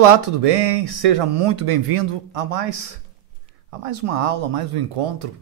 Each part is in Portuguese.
Olá, tudo bem? Seja muito bem-vindo a mais a mais uma aula, a mais um encontro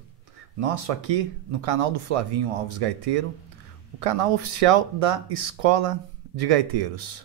nosso aqui no canal do Flavinho Alves Gaiteiro, o canal oficial da Escola de Gaiteiros.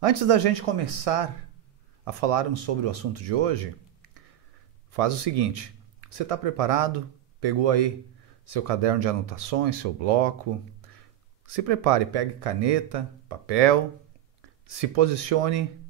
Antes da gente começar a falarmos sobre o assunto de hoje, faz o seguinte: você está preparado? Pegou aí seu caderno de anotações, seu bloco? Se prepare, pegue caneta, papel, se posicione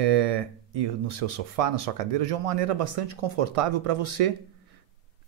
é, no seu sofá, na sua cadeira, de uma maneira bastante confortável para você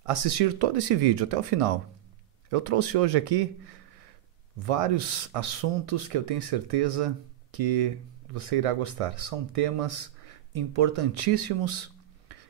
assistir todo esse vídeo até o final. Eu trouxe hoje aqui vários assuntos que eu tenho certeza que você irá gostar. São temas importantíssimos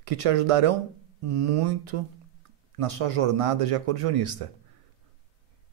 que te ajudarão muito na sua jornada de acordeonista.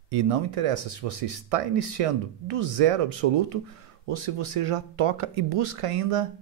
E não interessa se você está iniciando do zero absoluto ou se você já toca e busca ainda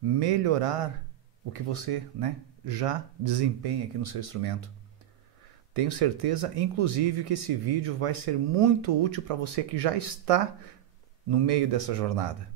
melhorar o que você né, já desempenha aqui no seu instrumento. Tenho certeza, inclusive, que esse vídeo vai ser muito útil para você que já está no meio dessa jornada.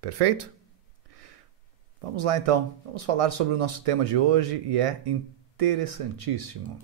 Perfeito? Vamos lá então, vamos falar sobre o nosso tema de hoje e é interessantíssimo.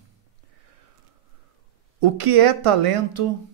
O que é talento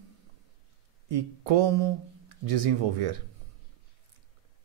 e como desenvolver?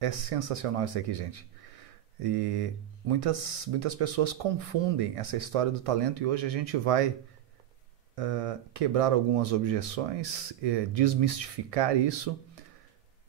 É sensacional isso aqui, gente. E muitas, muitas pessoas confundem essa história do talento e hoje a gente vai uh, quebrar algumas objeções, uh, desmistificar isso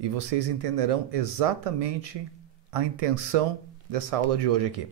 e vocês entenderão exatamente a intenção dessa aula de hoje aqui.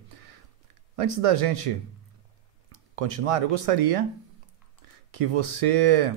Antes da gente continuar, eu gostaria que você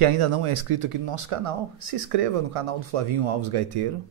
que ainda não é inscrito aqui no nosso canal, se inscreva no canal do Flavinho Alves Gaiteiro,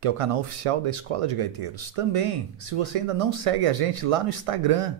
que é o canal oficial da Escola de Gaiteiros. Também, se você ainda não segue a gente lá no Instagram,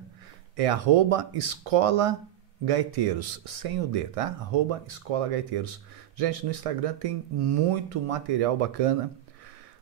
é arroba Escola Gaiteiros, sem o D, tá? Arroba Escola Gaiteiros. Gente, no Instagram tem muito material bacana.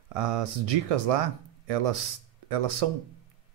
As dicas lá, elas, elas são,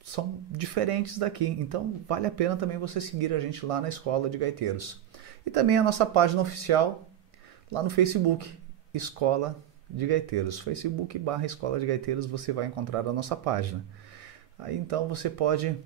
são diferentes daqui. Então, vale a pena também você seguir a gente lá na Escola de Gaiteiros. E também a nossa página oficial lá no Facebook, Escola de Gaiteiros. Facebook barra Escola de Gaiteiros você vai encontrar a nossa página. Aí então você pode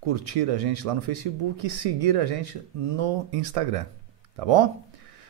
curtir a gente lá no Facebook e seguir a gente no Instagram, tá bom?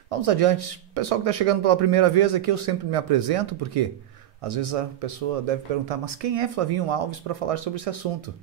Vamos adiante. Pessoal que está chegando pela primeira vez aqui, eu sempre me apresento, porque às vezes a pessoa deve perguntar, mas quem é Flavinho Alves para falar sobre esse assunto?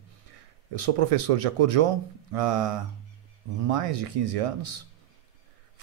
Eu sou professor de acordeon há mais de 15 anos,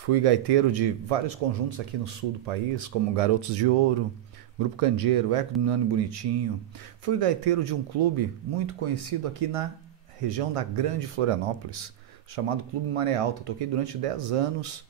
Fui gaiteiro de vários conjuntos aqui no sul do país, como Garotos de Ouro, Grupo Candeeiro, Eco do Nani Bonitinho. Fui gaiteiro de um clube muito conhecido aqui na região da Grande Florianópolis, chamado Clube Maré Alta. Toquei durante 10 anos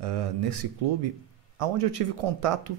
uh, nesse clube, onde eu tive contato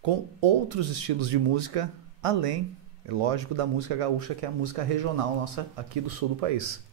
com outros estilos de música, além, lógico, da música gaúcha, que é a música regional nossa aqui do sul do país.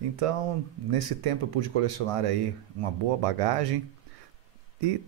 Então, nesse tempo eu pude colecionar aí uma boa bagagem e,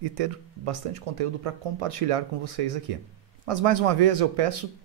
e ter bastante conteúdo para compartilhar com vocês aqui. Mas mais uma vez eu peço,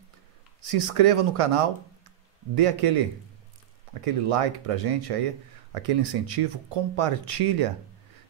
se inscreva no canal, dê aquele, aquele like para gente aí, aquele incentivo, compartilha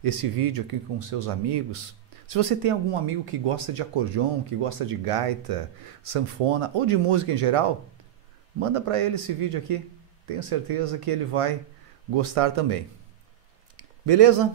esse vídeo aqui com seus amigos. Se você tem algum amigo que gosta de acordeon, que gosta de gaita, sanfona ou de música em geral, manda para ele esse vídeo aqui tenho certeza que ele vai gostar também. Beleza?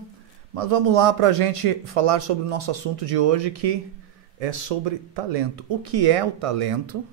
Mas vamos lá para a gente falar sobre o nosso assunto de hoje, que é sobre talento. O que é o talento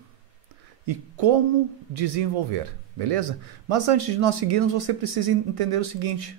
e como desenvolver, beleza? Mas antes de nós seguirmos, você precisa entender o seguinte: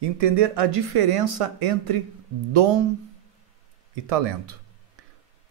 entender a diferença entre dom e talento.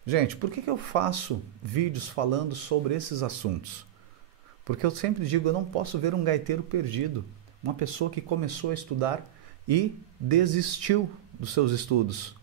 Gente, por que, que eu faço vídeos falando sobre esses assuntos? Porque eu sempre digo, eu não posso ver um gaiteiro perdido, uma pessoa que começou a estudar e desistiu dos seus estudos.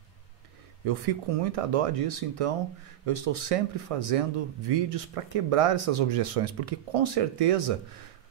Eu fico com muita dó disso, então eu estou sempre fazendo vídeos para quebrar essas objeções, porque com certeza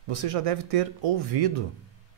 você já deve ter ouvido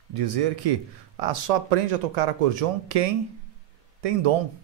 dizer que ah, só aprende a tocar acordeon quem tem dom.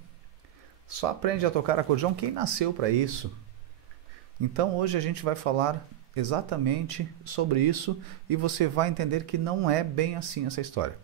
Só aprende a tocar acordeon quem nasceu para isso. Então hoje a gente vai falar exatamente sobre isso e você vai entender que não é bem assim essa história.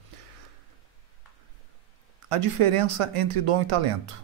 A diferença entre dom e talento.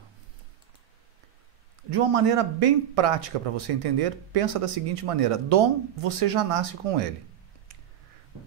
De uma maneira bem prática para você entender, pensa da seguinte maneira: dom você já nasce com ele.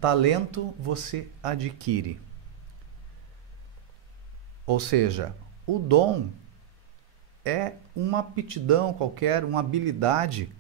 Talento você adquire. Ou seja, o dom é uma aptidão qualquer, uma habilidade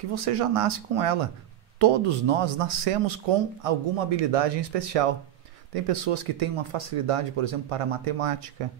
que você já nasce com ela. Todos nós nascemos com alguma habilidade em especial. Tem pessoas que têm uma facilidade, por exemplo, para matemática,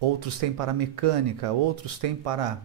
outros têm para mecânica, outros têm para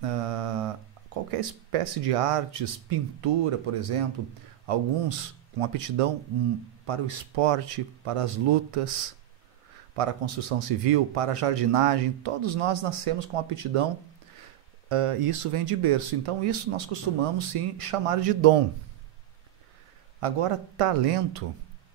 uh, qualquer espécie de artes, pintura, por exemplo, alguns com aptidão hum, para o esporte, para as lutas, para a construção civil, para a jardinagem, todos nós nascemos com aptidão uh, isso vem de berço. Então, isso nós costumamos sim chamar de dom. Agora, talento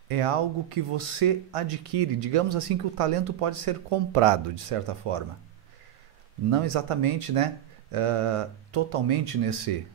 é algo que você adquire. Digamos assim que o talento pode ser comprado, de certa forma. Não exatamente, né? Uh, totalmente nesse,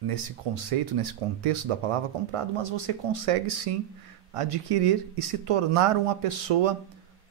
nesse conceito, nesse contexto da palavra comprado, mas você consegue sim adquirir e se tornar uma pessoa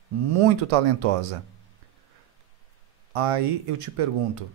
muito talentosa. Aí eu te pergunto,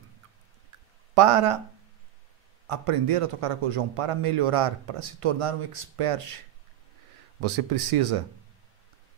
para aprender a tocar acordeão, para melhorar, para se tornar um expert, você precisa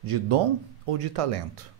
de dom ou de talento?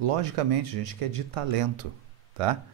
Logicamente, gente, que é de talento, tá?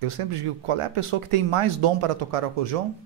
Eu sempre digo, qual é a pessoa que tem mais dom para tocar acordeão?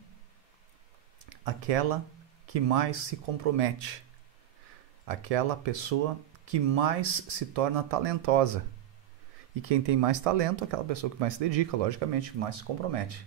Aquela que mais se compromete. Aquela pessoa que mais se torna talentosa. E quem tem mais talento, aquela pessoa que mais se dedica, logicamente, mais se compromete.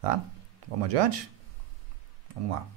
Tá? Vamos adiante? Vamos lá.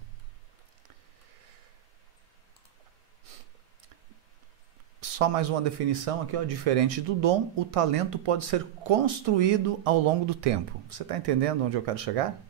Só mais uma definição aqui, ó, diferente do dom, o talento pode ser construído ao longo do tempo. Você está entendendo onde eu quero chegar?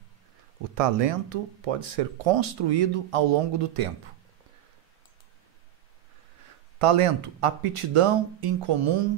O talento pode ser construído ao longo do tempo. Talento, aptidão incomum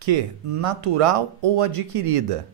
que, natural ou adquirida,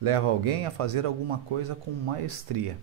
leva alguém a fazer alguma coisa com maestria.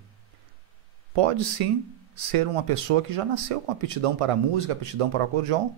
Pode sim ser uma pessoa que já nasceu com aptidão para a música, aptidão para o acordeon,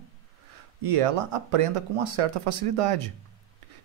e ela aprenda com uma certa facilidade.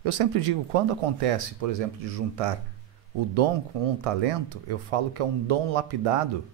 Eu sempre digo, quando acontece, por exemplo, de juntar o dom com o talento, eu falo que é um dom lapidado.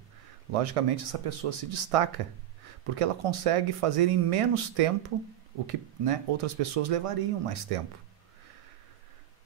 Logicamente, essa pessoa se destaca, porque ela consegue fazer em menos tempo o que né, outras pessoas levariam mais tempo.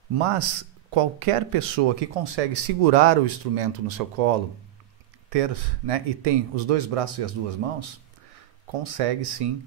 Mas qualquer pessoa que consegue segurar o instrumento no seu colo, ter, né, e tem os dois braços e as duas mãos, consegue sim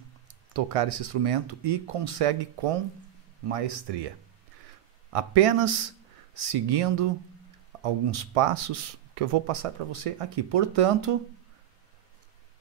tocar esse instrumento e consegue com maestria. Apenas seguindo alguns passos que eu vou passar para você aqui. Portanto,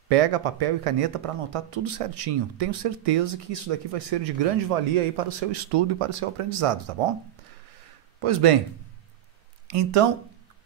pega papel e caneta para anotar tudo certinho. Tenho certeza que isso daqui vai ser de grande valia aí para o seu estudo e para o seu aprendizado, tá bom? Pois bem, então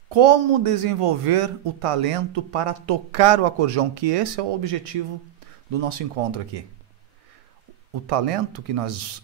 como desenvolver o talento para tocar o acordeão, que esse é o objetivo do nosso encontro aqui. O talento que nós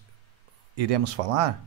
iremos falar,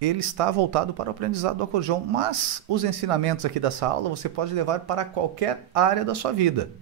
ele está voltado para o aprendizado do acordeão, mas os ensinamentos aqui dessa aula você pode levar para qualquer área da sua vida.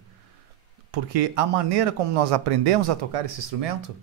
Porque a maneira como nós aprendemos a tocar esse instrumento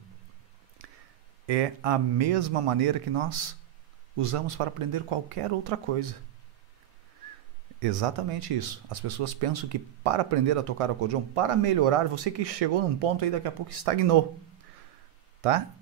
é a mesma maneira que nós usamos para aprender qualquer outra coisa. Exatamente isso. As pessoas pensam que para aprender a tocar acordeão, para melhorar, você que chegou num ponto aí daqui a pouco estagnou, tá?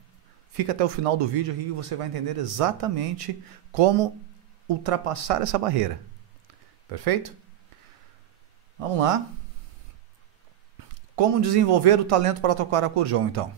Fica até o final do vídeo e você vai entender exatamente como ultrapassar essa barreira. Perfeito? Vamos lá. Como desenvolver o talento para tocar acordeão, então?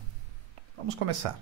Vamos começar.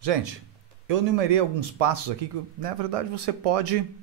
Gente, eu enumerei alguns passos aqui que, na verdade, você pode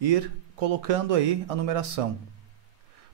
ir colocando aí a numeração.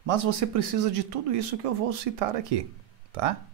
Mas você precisa de tudo isso que eu vou citar aqui, tá?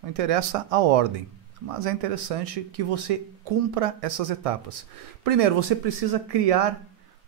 Não interessa a ordem, mas é interessante que você cumpra essas etapas. Primeiro, você precisa criar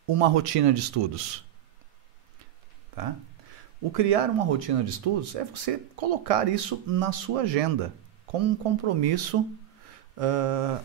uma rotina de estudos, tá? O criar uma rotina de estudos é você colocar isso na sua agenda, como um compromisso, uh,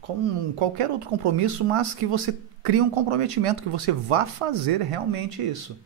como qualquer outro compromisso, mas que você cria um comprometimento que você vá fazer realmente isso.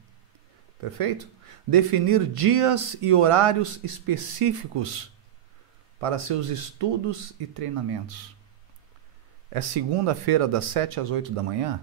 Perfeito? Definir dias e horários específicos para seus estudos e treinamentos. É segunda-feira das 7 às 8 da manhã?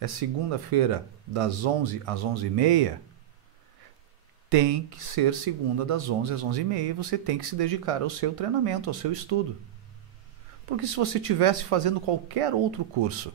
É segunda-feira das 11 às 11 e meia? Tem que ser segunda das 11 às 11 e meia você tem que se dedicar ao seu treinamento, ao seu estudo. Porque se você estivesse fazendo qualquer outro curso,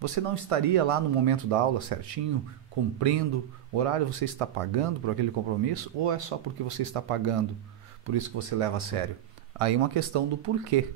você não estaria lá no momento da aula certinho, cumprindo o horário, você está pagando por aquele compromisso ou é só porque você está pagando, por isso que você leva a sério? Aí uma questão do porquê.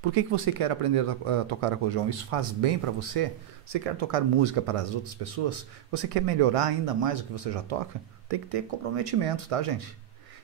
Por que, que você quer aprender a, tocar acordeão? Isso faz bem para você? Você quer tocar música para as outras pessoas? Você quer melhorar ainda mais o que você já toca? Tem que ter comprometimento, tá, gente?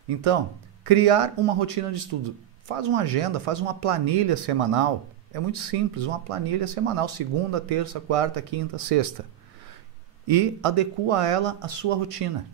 Então, criar uma rotina de estudo. Faz uma agenda, faz uma planilha semanal. É muito simples, uma planilha semanal, segunda, terça, quarta, quinta, sexta. E adequa ela a sua rotina.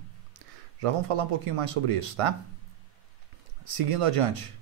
Já vamos falar um pouquinho mais sobre isso, tá? Seguindo adiante.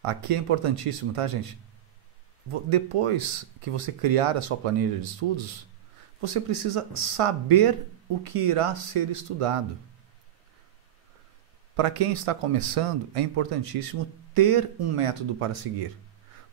Aqui é importantíssimo, tá, gente? Depois que você criar a sua planilha de estudos, você precisa saber o que irá ser estudado. Para quem está começando, é importantíssimo ter um método para seguir.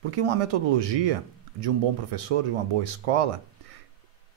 Porque uma metodologia de um bom professor, de uma boa escola,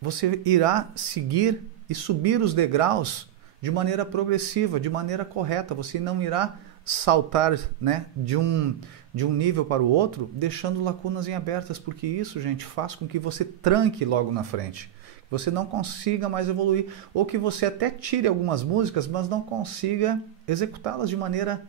você irá seguir e subir os degraus de maneira progressiva, de maneira correta. Você não irá saltar né, de, um, de um nível para o outro, deixando lacunas em abertas, porque isso, gente, faz com que você tranque logo na frente. Você não consiga mais evoluir, ou que você até tire algumas músicas, mas não consiga executá-las de maneira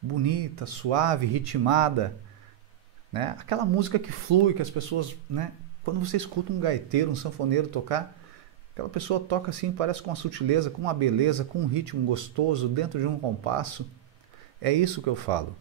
bonita, suave, ritmada. Né? Aquela música que flui, que as pessoas. Né? Quando você escuta um gaiteiro, um sanfoneiro tocar, aquela pessoa toca assim, parece com uma sutileza, com uma beleza, com um ritmo gostoso, dentro de um compasso. É isso que eu falo.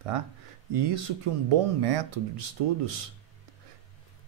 Tá? E isso que um bom método de estudos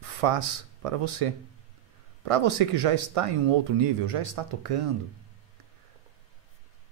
faz para você. Para você que já está em um outro nível, já está tocando,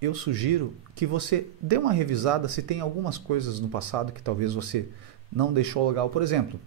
eu sugiro que você dê uma revisada se tem algumas coisas no passado que talvez você não deixou legal. Por exemplo,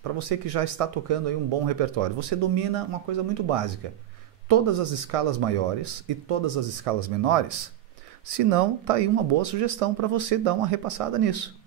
para você que já está tocando aí um bom repertório, você domina uma coisa muito básica: todas as escalas maiores e todas as escalas menores se não, tá aí uma boa sugestão para você dar uma repassada nisso.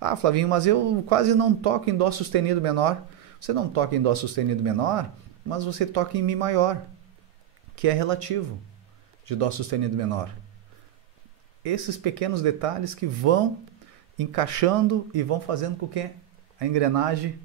Ah, Flavinho, mas eu quase não toco em Dó sustenido menor. Você não toca em Dó sustenido menor, mas você toca em Mi maior, que é relativo de Dó sustenido menor. Esses pequenos detalhes que vão encaixando e vão fazendo com que a engrenagem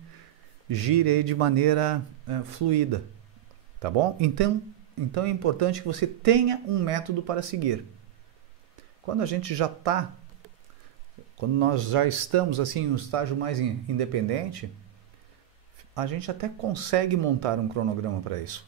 gire de maneira é, fluida, tá bom? Então, então é importante que você tenha um método para seguir. Quando a gente já está, quando nós já estamos assim em um estágio mais independente, a gente até consegue montar um cronograma para isso.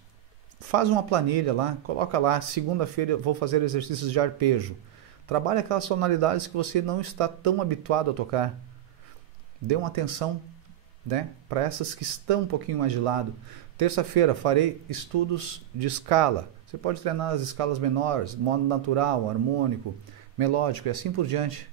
Faz uma planilha lá, coloca lá, segunda-feira vou fazer exercícios de arpejo. Trabalhe aquelas tonalidades que você não está tão habituado a tocar. Dê uma atenção né, para essas que estão um pouquinho mais de lado. Terça-feira farei estudos de escala. Você pode treinar as escalas menores, modo natural, harmônico melódico e assim por diante.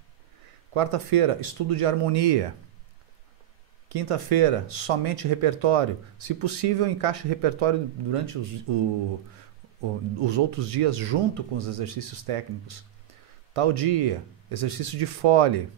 Quarta-feira, estudo de harmonia. Quinta-feira, somente repertório. Se possível, encaixe repertório durante os, o, o, os outros dias junto com os exercícios técnicos. Tal dia, exercício de fole.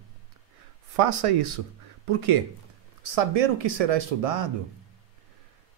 Faça isso. Por quê? Saber o que será estudado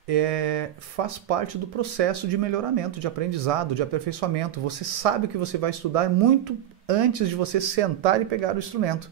é, faz parte do processo de melhoramento, de aprendizado, de aperfeiçoamento. Você sabe o que você vai estudar muito antes de você sentar e pegar o instrumento.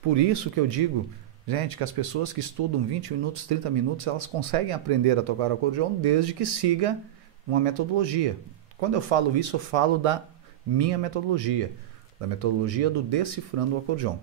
Por isso que eu digo, gente, que as pessoas que estudam 20 minutos, 30 minutos, elas conseguem aprender a tocar acordeon desde que siga uma metodologia. Quando eu falo isso, eu falo da minha metodologia, da metodologia do decifrando o acordeon.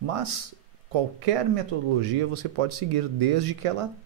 Mas qualquer metodologia você pode seguir desde que ela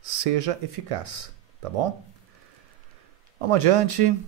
seja eficaz, tá bom? Vamos adiante.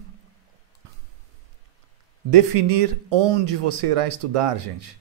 Definir onde você irá estudar, gente.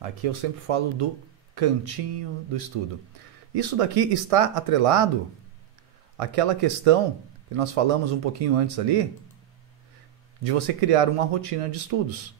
Aqui eu sempre falo do cantinho do estudo. Isso daqui está atrelado àquela questão que nós falamos um pouquinho antes ali, de você criar uma rotina de estudos,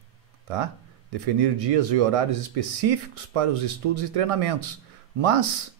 tá? Definir dias e horários específicos para os estudos e treinamentos. Mas,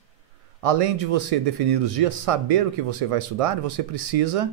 além de você definir os dias, saber o que você vai estudar, você precisa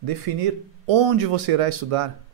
definir onde você irá estudar.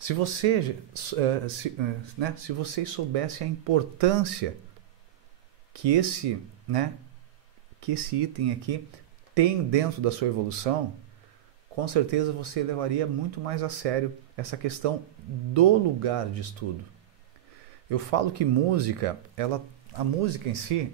Se você, eh, se, eh, né, se vocês soubessem a importância que esse, né, que esse item aqui tem dentro da sua evolução, com certeza você levaria muito mais a sério essa questão do lugar de estudo. Eu falo que música, ela, a música em si,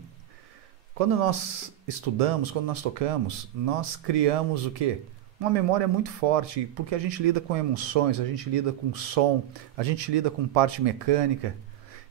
quando nós estudamos, quando nós tocamos, nós criamos o quê? Uma memória muito forte, porque a gente lida com emoções, a gente lida com som, a gente lida com parte mecânica,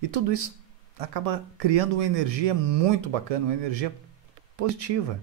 e tudo isso acaba criando uma energia muito bacana, uma energia positiva.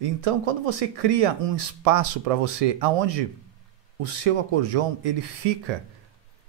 Então, quando você cria um espaço para você, aonde o seu acordeon ele fica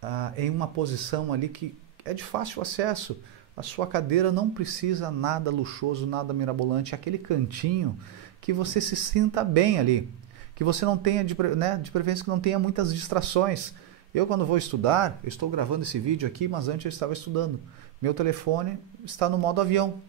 ah, em uma posição ali que é de fácil acesso, a sua cadeira não precisa nada luxuoso, nada mirabolante, é aquele cantinho que você se sinta bem ali, que você não tenha de, né, de preferência que não tenha muitas distrações. Eu quando vou estudar, eu estou gravando esse vídeo aqui, mas antes eu estava estudando. Meu telefone está no modo avião.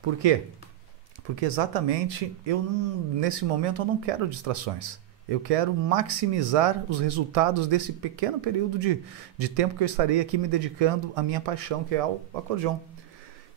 Por quê? Porque exatamente eu nesse momento eu não quero distrações. Eu quero maximizar os resultados desse pequeno período de, de tempo que eu estarei aqui me dedicando à minha paixão, que é ao acordeon.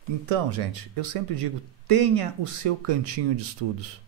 Então, gente, eu sempre digo: tenha o seu cantinho de estudos.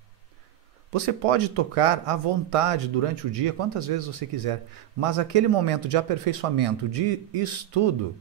Você pode tocar à vontade durante o dia, quantas vezes você quiser, mas aquele momento de aperfeiçoamento, de estudo,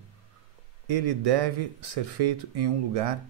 ele deve ser feito em um lugar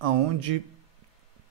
aonde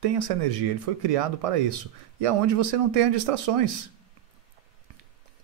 tem essa energia, ele foi criado para isso. E aonde você não tenha distrações.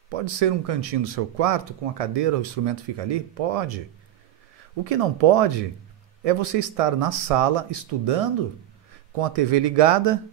Pode ser um cantinho do seu quarto, com a cadeira, o instrumento fica ali? Pode. O que não pode é você estar na sala estudando, com a TV ligada,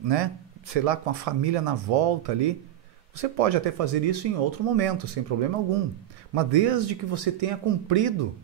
né? sei lá, com a família na volta ali. Você pode até fazer isso em outro momento, sem problema algum. Mas desde que você tenha cumprido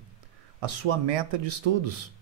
a sua meta de estudos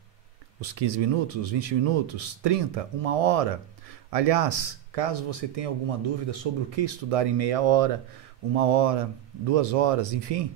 os 15 minutos, os 20 minutos, 30, uma hora. Aliás, caso você tenha alguma dúvida sobre o que estudar em meia hora, uma hora, duas horas, enfim,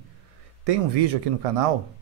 tem um vídeo aqui no canal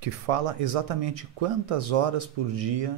que fala exatamente quantas horas por dia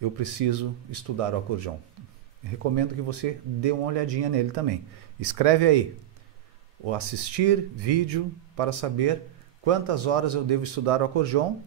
eu preciso estudar o acordeon. Recomendo que você dê uma olhadinha nele também. Escreve aí, o assistir vídeo para saber quantas horas eu devo estudar o acordeon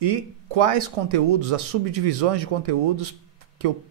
e quais conteúdos, as subdivisões de conteúdos que eu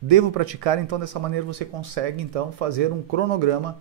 devo praticar. Então, dessa maneira você consegue então fazer um cronograma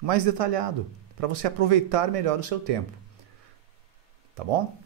mais detalhado para você aproveitar melhor o seu tempo. Tá bom?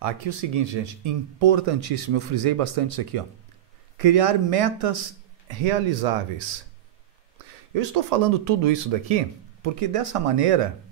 Aqui o seguinte, gente, importantíssimo, eu frisei bastante isso aqui, ó. Criar metas realizáveis. Eu estou falando tudo isso daqui porque dessa maneira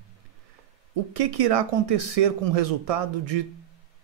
o que, que irá acontecer com o resultado de,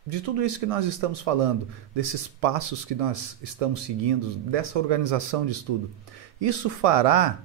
de tudo isso que nós estamos falando, desses passos que nós estamos seguindo, dessa organização de estudo? Isso fará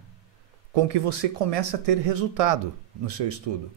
com que você comece a ter resultado no seu estudo.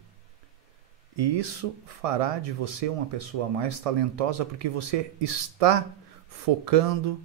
E isso fará de você uma pessoa mais talentosa porque você está focando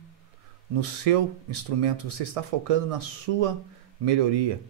no seu instrumento, você está focando na sua melhoria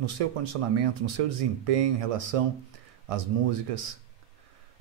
no seu condicionamento, no seu desempenho em relação às músicas.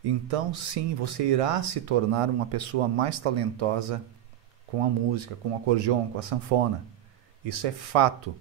Então, sim, você irá se tornar uma pessoa mais talentosa com a música, com o acordeon, com a sanfona. Isso é fato.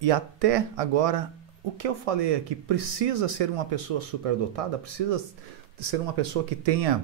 E até agora, o que eu falei aqui, precisa ser uma pessoa superdotada, precisa ser uma pessoa que tenha,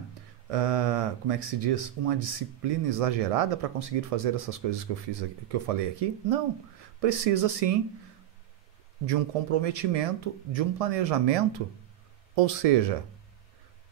uh, como é que se diz, uma disciplina exagerada para conseguir fazer essas coisas que eu fiz, que eu falei aqui? Não precisa sim de um comprometimento, de um planejamento, ou seja,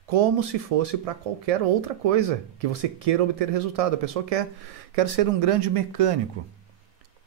como se fosse para qualquer outra coisa que você queira obter resultado. A pessoa quer, quer ser um grande mecânico.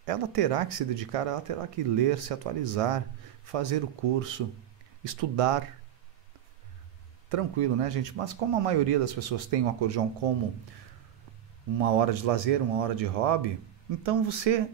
Ela terá que se dedicar, ela terá que ler, se atualizar, fazer o curso, estudar. Tranquilo, né, gente? Mas como a maioria das pessoas tem o acordeão como uma hora de lazer, uma hora de hobby, então você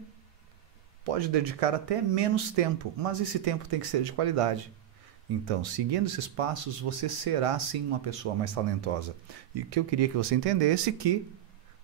pode dedicar até menos tempo, mas esse tempo tem que ser de qualidade. Então, seguindo esses passos, você será sim uma pessoa mais talentosa. E o que eu queria que você entendesse que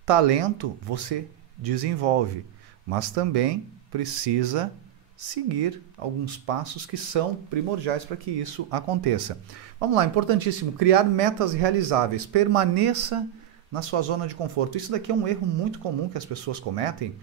talento você desenvolve, mas também precisa seguir alguns passos que são primordiais para que isso aconteça. Vamos lá, importantíssimo, criar metas realizáveis. Permaneça na sua zona de conforto. Isso daqui é um erro muito comum que as pessoas cometem,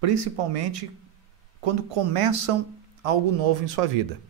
principalmente quando começam algo novo em sua vida.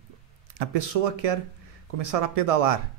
A pessoa quer começar a pedalar.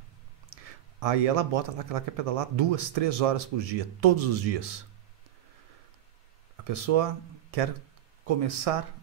Aí ela bota lá que ela quer pedalar duas, três horas por dia, todos os dias. A pessoa quer começar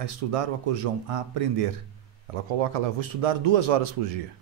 a estudar o acordeão, a aprender. Ela coloca lá, eu vou estudar duas horas por dia.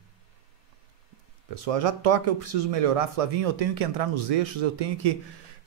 A pessoa já toca, eu preciso melhorar. Flavinho, eu tenho que entrar nos eixos, eu tenho que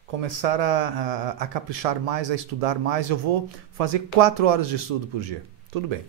começar a, a, a caprichar mais, a estudar mais. Eu vou fazer quatro horas de estudo por dia. Tudo bem.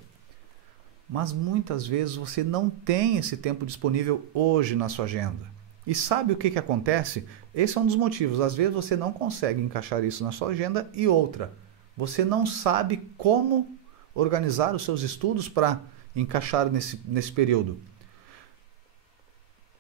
Mas muitas vezes você não tem esse tempo disponível hoje na sua agenda. E sabe o que, que acontece? Esse é um dos motivos. Às vezes você não consegue encaixar isso na sua agenda e outra, você não sabe como organizar os seus estudos para encaixar nesse, nesse período.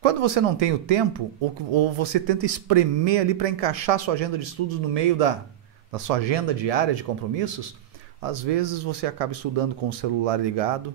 Quando você não tem o tempo, ou, ou você tenta espremer ali para encaixar sua agenda de estudos no meio da, da sua agenda diária de compromissos, às vezes você acaba estudando com o celular ligado,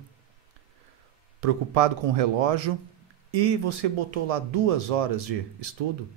preocupado com o relógio, e você botou lá duas horas de estudo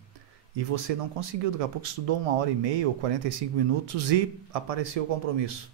e você não conseguiu. Daqui a pouco estudou uma hora e meia ou 45 minutos e apareceu o compromisso.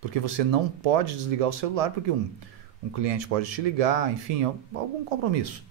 Porque você não pode desligar o celular, porque um, um cliente pode te ligar, enfim, algum compromisso.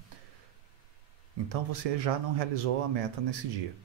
Então você já não realizou a meta nesse dia.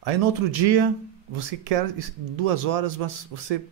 Aí no outro dia, você quer duas horas, mas você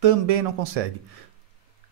também não consegue.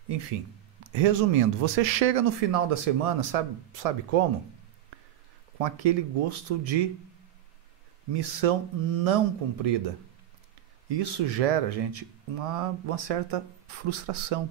Enfim, resumindo, você chega no final da semana, sabe, sabe como? Com aquele gosto de missão não cumprida. Isso gera, gente, uma, uma certa frustração.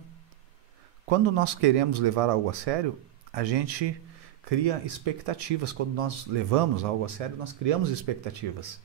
Quando nós queremos levar algo a sério, a gente cria expectativas. Quando nós levamos algo a sério, nós criamos expectativas.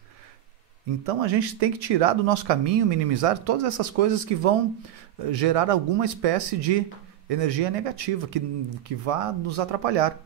Então a gente tem que tirar do nosso caminho, minimizar todas essas coisas que vão eh, gerar alguma espécie de energia negativa, que, que vá nos atrapalhar.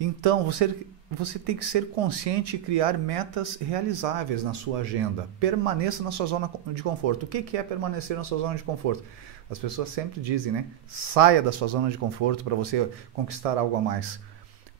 Então você, você tem que ser consciente e criar metas realizáveis na sua agenda. Permaneça na sua zona de conforto. O que, que é permanecer na sua zona de conforto? As pessoas sempre dizem, né? Saia da sua zona de conforto para você conquistar algo a mais.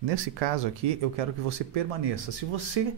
Nesse caso aqui, eu quero que você permaneça. Se você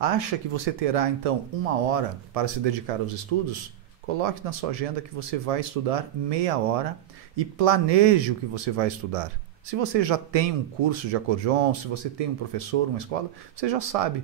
acha que você terá então uma hora para se dedicar aos estudos, coloque na sua agenda que você vai estudar meia hora e planeje o que você vai estudar. Se você já tem um curso de acordeon, se você tem um professor, uma escola, você já sabe.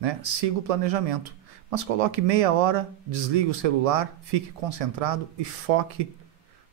Né? Siga o planejamento. Mas coloque meia hora, desligue o celular, fique concentrado e foque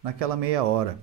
naquela meia hora.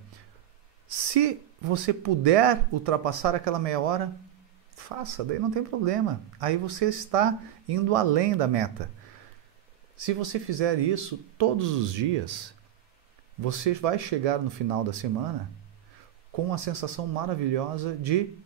Se você puder ultrapassar aquela meia hora, faça, daí não tem problema. Aí você está indo além da meta. Se você fizer isso todos os dias, você vai chegar no final da semana com uma sensação maravilhosa de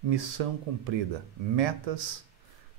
missão cumprida, metas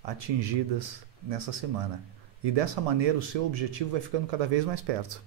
atingidas nessa semana. E dessa maneira o seu objetivo vai ficando cada vez mais perto.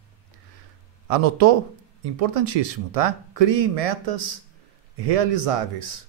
Anotou? Importantíssimo, tá? Crie metas realizáveis.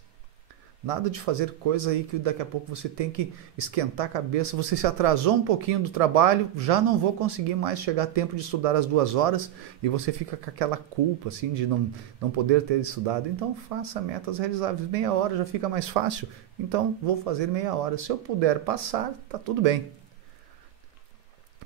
Nada de fazer coisa aí que daqui a pouco você tem que esquentar a cabeça. Você se atrasou um pouquinho do trabalho, já não vou conseguir mais chegar a tempo de estudar as duas horas e você fica com aquela culpa assim de não, não poder ter estudado. Então faça metas realizáveis. Meia hora já fica mais fácil. Então vou fazer meia hora. Se eu puder passar, tá tudo bem.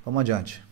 Vamos adiante.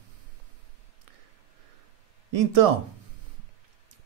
Então,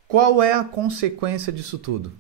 qual é a consequência disso tudo?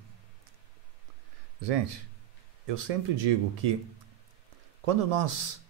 Gente, eu sempre digo que quando nós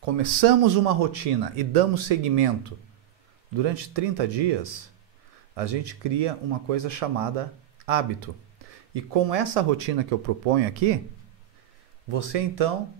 começamos uma rotina e damos seguimento durante 30 dias, a gente cria uma coisa chamada hábito. E com essa rotina que eu proponho aqui, você então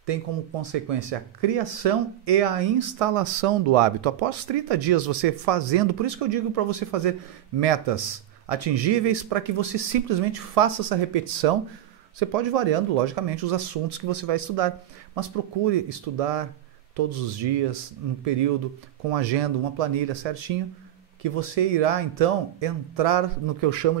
tem como consequência a criação e a instalação do hábito. Após 30 dias você fazendo, por isso que eu digo para você fazer metas atingíveis para que você simplesmente faça essa repetição. Você pode variando, logicamente, os assuntos que você vai estudar, mas procure estudar todos os dias, num período, com agenda, uma planilha certinho, que você irá então entrar no que eu chamo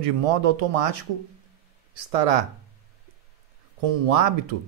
de modo automático, estará com o hábito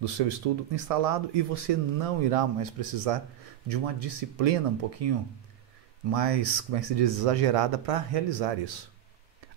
do seu estudo instalado e você não irá mais precisar de uma disciplina um pouquinho mais, como é que se diz, exagerada para realizar isso.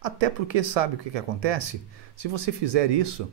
Até porque sabe o que, que acontece? Se você fizer isso,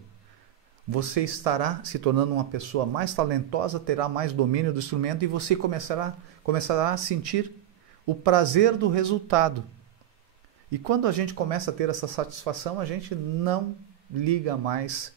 você estará se tornando uma pessoa mais talentosa, terá mais domínio do instrumento e você começará, começará a sentir o prazer do resultado. E quando a gente começa a ter essa satisfação, a gente não liga mais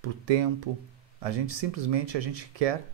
para o tempo, a gente simplesmente a gente quer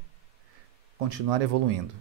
continuar evoluindo.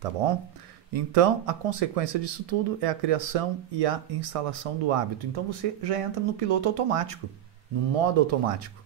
Tá bom? Então, a consequência disso tudo é a criação e a instalação do hábito. Então, você já entra no piloto automático, no modo automático.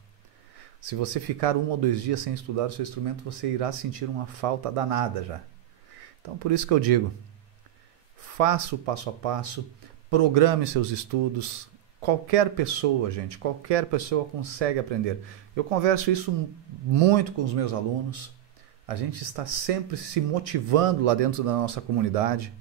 Se você ficar um ou dois dias sem estudar o seu instrumento, você irá sentir uma falta danada já. Então, por isso que eu digo: faça o passo a passo, programe seus estudos. Qualquer pessoa, gente, qualquer pessoa consegue aprender. Eu converso isso muito com os meus alunos. A gente está sempre se motivando lá dentro da nossa comunidade.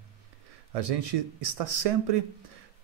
A gente está sempre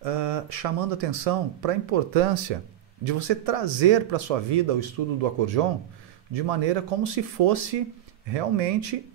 uh, chamando atenção para a importância de você trazer para a sua vida o estudo do acordeon de maneira como se fosse realmente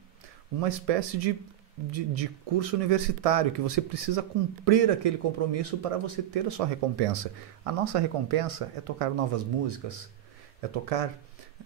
uma espécie de, de, de, curso universitário, que você precisa cumprir aquele compromisso para você ter a sua recompensa. A nossa recompensa é tocar novas músicas, é tocar,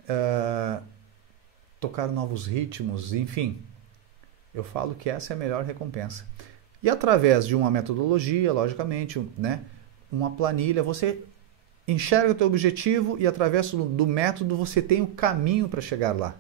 uh, tocar novos ritmos, enfim. Eu falo que essa é a melhor recompensa. E através de uma metodologia, logicamente, né, uma planilha, você enxerga o teu objetivo e através do método você tem o caminho para chegar lá.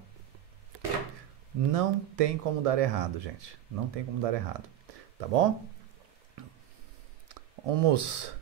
Não tem como dar errado, gente. Não tem como dar errado. Tá bom? Vamos.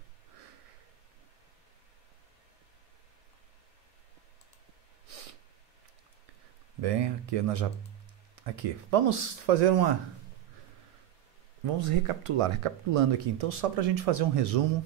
Bem, aqui já. Aqui. Vamos fazer uma. Vamos recapitular. Recapitulando aqui. Então, só para a gente fazer um resumo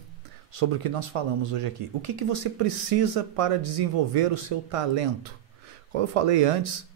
sobre o que nós falamos hoje aqui. O que, que você precisa para desenvolver o seu talento? Como eu falei antes,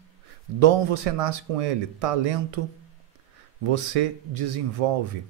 dom você nasce com ele, talento você desenvolve.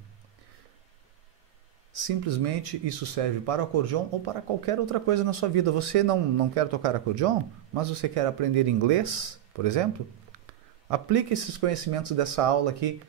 Simplesmente isso serve para o acordeon ou para qualquer outra coisa na sua vida. Você não, não quer tocar acordeon, mas você quer aprender inglês, por exemplo? Aplique esses conhecimentos dessa aula aqui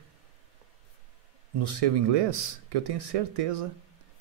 no seu inglês, que eu tenho certeza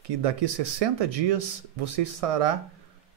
que daqui 60 dias você estará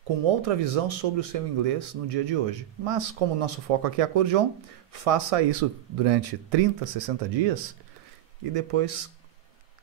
com outra visão sobre o seu inglês no dia de hoje. Mas como o nosso foco aqui é acordeon, faça isso durante 30, 60 dias e depois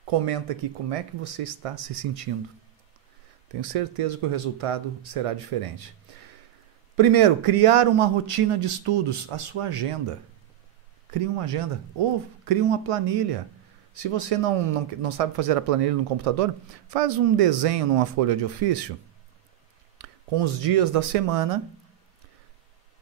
comenta aqui como é que você está se sentindo. Tenho certeza que o resultado será diferente. Primeiro, criar uma rotina de estudos, a sua agenda. Crie uma agenda ou crie uma planilha. Se você não, não, não sabe fazer a planilha no computador, faz um desenho numa folha de ofício com os dias da semana,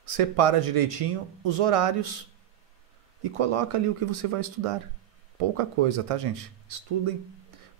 separa direitinho os horários e coloca ali o que você vai estudar. Pouca coisa, tá, gente? Estudem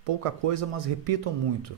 pouca coisa, mas repitam muito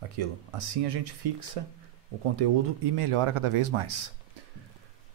aquilo. Assim a gente fixa o conteúdo e melhora cada vez mais.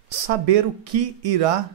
Saber o que irá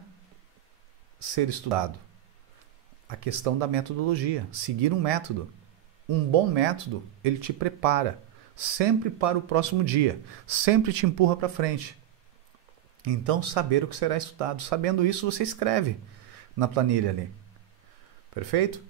ser estudado a questão da metodologia, seguir um método. Um bom método, ele te prepara sempre para o próximo dia, sempre te empurra para frente. Então, saber o que será estudado. Sabendo isso, você escreve na planilha ali. Perfeito?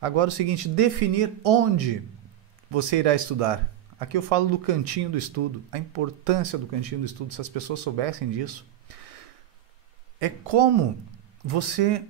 Agora o seguinte, definir onde você irá estudar. Aqui eu falo do cantinho do estudo, a importância do cantinho do estudo, se as pessoas soubessem disso. É como você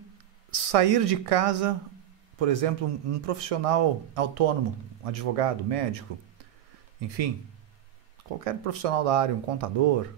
sair de casa, por exemplo, um, profissional autônomo, um advogado, médico, enfim, qualquer profissional da área, um contador,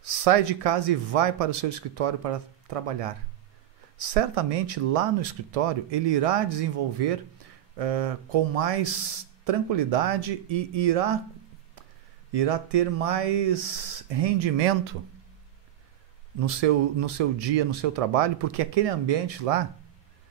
sai de casa e vai para o seu escritório para trabalhar. Certamente lá no escritório ele irá desenvolver uh, com mais tranquilidade e irá, irá ter mais rendimento no seu, no seu dia, no seu trabalho, porque aquele ambiente lá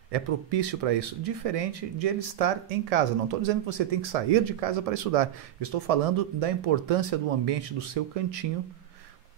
é propício para isso, diferente de ele estar em casa. Não estou dizendo que você tem que sair de casa para estudar. Eu estou falando da importância do ambiente do seu cantinho,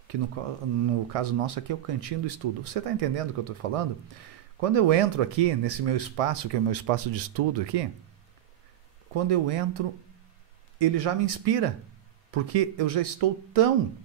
que no, no caso nosso aqui é o cantinho do estudo. Você está entendendo o que eu estou falando? Quando eu entro aqui nesse meu espaço, que é o meu espaço de estudo aqui, quando eu entro, ele já me inspira, porque eu já estou tão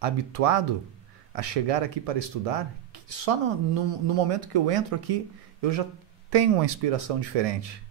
habituado a chegar aqui para estudar, que só no, no, no momento que eu entro aqui, eu já tenho uma inspiração diferente.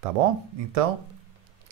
Tá bom? Então,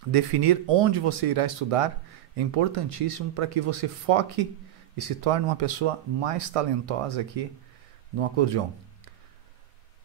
definir onde você irá estudar é importantíssimo para que você foque e se torne uma pessoa mais talentosa aqui no acordeon.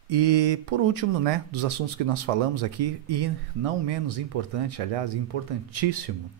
E por último, né, dos assuntos que nós falamos aqui, e não menos importante, aliás, importantíssimo,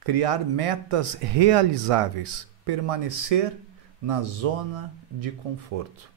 criar metas realizáveis, permanecer na zona de conforto.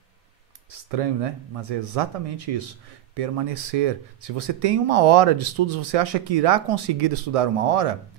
Estranho, né? Mas é exatamente isso. Permanecer. Se você tem uma hora de estudos, você acha que irá conseguir estudar uma hora?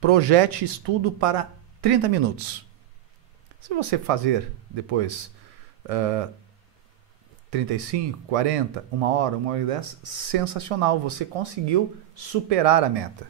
Projete estudo para 30 minutos. Se você fazer depois uh, 35, 40, uma hora, uma hora e dez, sensacional, você conseguiu superar a meta.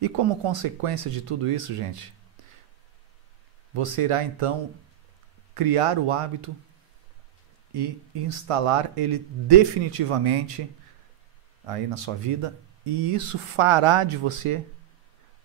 E como consequência de tudo isso, gente, você irá então criar o hábito e instalar ele definitivamente aí na sua vida, e isso fará de você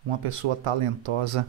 uma pessoa talentosa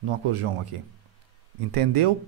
no acordeão aqui. Entendeu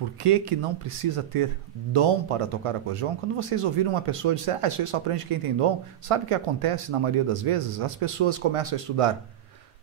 por que, que não precisa ter dom para tocar acordeon? Quando vocês ouviram uma pessoa dizer, ah, isso aí só aprende quem tem dom, sabe o que acontece na maioria das vezes? As pessoas começam a estudar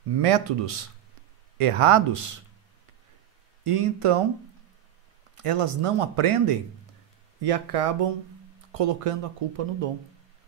métodos errados e então elas não aprendem e acabam colocando a culpa no dom.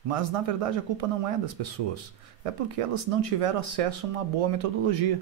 Mas na verdade a culpa não é das pessoas, é porque elas não tiveram acesso a uma boa metodologia.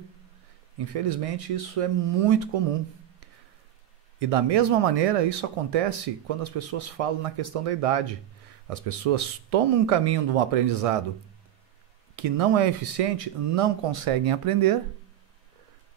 Infelizmente, isso é muito comum. E da mesma maneira, isso acontece quando as pessoas falam na questão da idade. As pessoas tomam um caminho de um aprendizado que não é eficiente, não conseguem aprender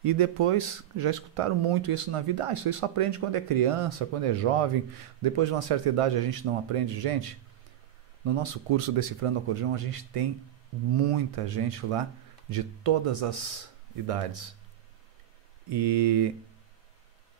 e depois já escutaram muito isso na vida. Ah, isso, isso aprende quando é criança, quando é jovem, depois de uma certa idade a gente não aprende. Gente, no nosso curso Decifrando Acordeão a gente tem muita gente lá de todas as idades. E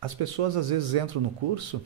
as pessoas às vezes entram no curso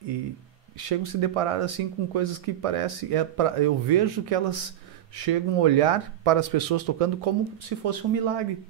e chegam a se deparar assim com coisas que parece é pra, eu vejo que elas chegam a olhar para as pessoas tocando como se fosse um milagre.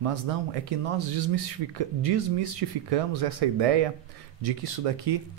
Mas não, é que nós desmistifica, desmistificamos essa ideia de que isso daqui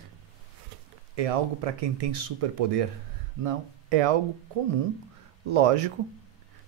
é algo para quem tem superpoder. Não, é algo comum, lógico,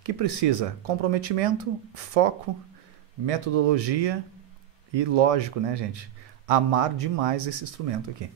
que precisa comprometimento, foco, metodologia e lógico, né, gente? Amar demais esse instrumento aqui.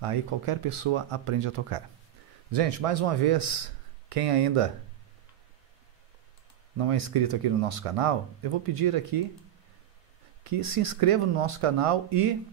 Aí qualquer pessoa aprende a tocar. Gente, mais uma vez, quem ainda não é inscrito aqui no nosso canal, eu vou pedir aqui que se inscreva no nosso canal e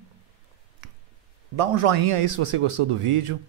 dá um joinha aí se você gostou do vídeo.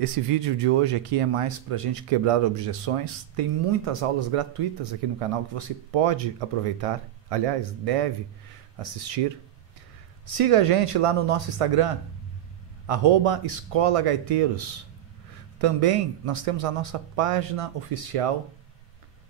Esse vídeo de hoje aqui é mais para a gente quebrar objeções. Tem muitas aulas gratuitas aqui no canal que você pode aproveitar. Aliás, deve assistir. Siga a gente lá no nosso Instagram, arroba Escola Gaiteiros. Também nós temos a nossa página oficial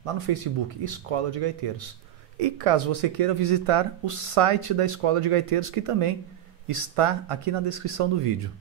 lá no Facebook, Escola de Gaiteiros. E caso você queira visitar o site da Escola de Gaiteiros, que também está aqui na descrição do vídeo.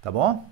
Tá bom?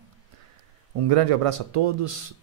Um grande abraço a todos,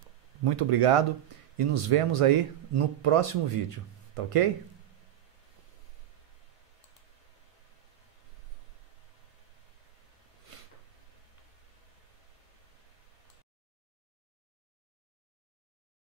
muito obrigado e nos vemos aí no próximo vídeo. Tá ok?